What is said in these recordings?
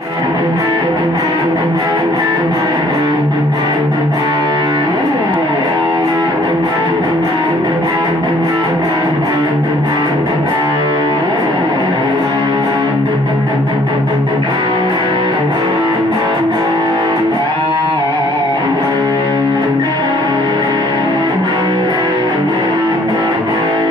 Thank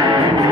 Thank you.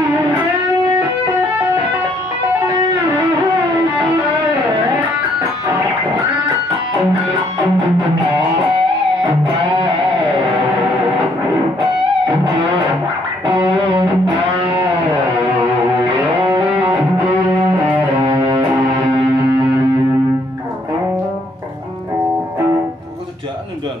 kerjaan dan